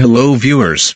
Hello viewers.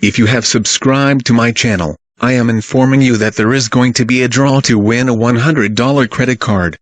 If you have subscribed to my channel, I am informing you that there is going to be a draw to win a $100 credit card.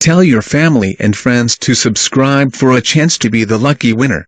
Tell your family and friends to subscribe for a chance to be the lucky winner.